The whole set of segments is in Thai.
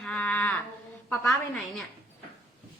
ค่ะป๊าป๊าไปไหนเนี่ย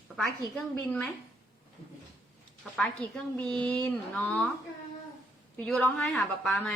ป๊าป๊าขี่เครื่องบินไหมป๊าป๊าขี่เครื่องบินเนาะยูยูร้องไห้หาป๊าป๊าไหม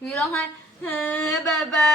ยูยูร้องไห้เฮ้บ๊าบ๊า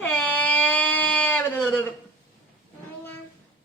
เฮ้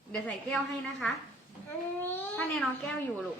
เดี๋ยวใส่แก้วให้นะคะถ้าเนี่ยน้องแก้วอยู่ลูก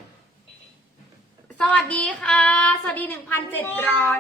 สวัสดีค่ะ สวัสดีหนึ่งพันเจ็ดร้อย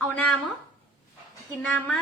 เอาน้ำมั้งกินน้ำไหม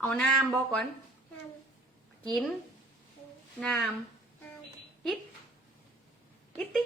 เอาน้ำบอกก่อนกิน น้ำกิดกิดติ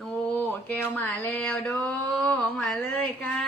โอ้แก้วมาแล้วโดเอามาเลยค่ะ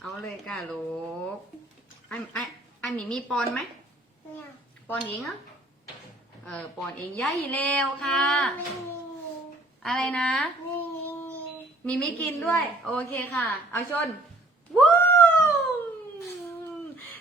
เอาเลยค่ะลูกไอ้ไอ้ไอ้หมีมีปอนไหมปอนเองเหรอะเออปอนเองย่ายแล้วค่ะอะไรนะมีมิกินด้วย โอเคค่ะ เอาชน วู้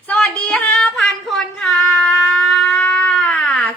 สวัสดี5,000คนค่ะ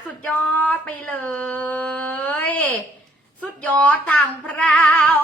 สุดยอดไปเลย สุดยอดต่างพราว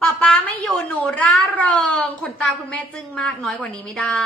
ป้าป้าไม่อยู่หนูร่าเริงขนตาคุณแม่จึ้งมากน้อยกว่านี้ไม่ได้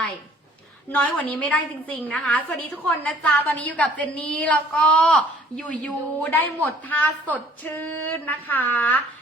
น้อยกว่านี้ไม่ได้จริง ๆ นะคะ สวัสดีทุกคนนะจ๊ะตอนนี้อยู่กับเจนนี่แล้วก็อยู่ยูได้หมดท่าสดชื่นนะคะ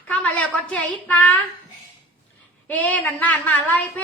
เข้ามาแล้วก็แชร์อิทนะ เอ๊นานๆมาไล่เพ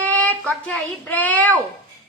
จก็แชร์อิทเร็ว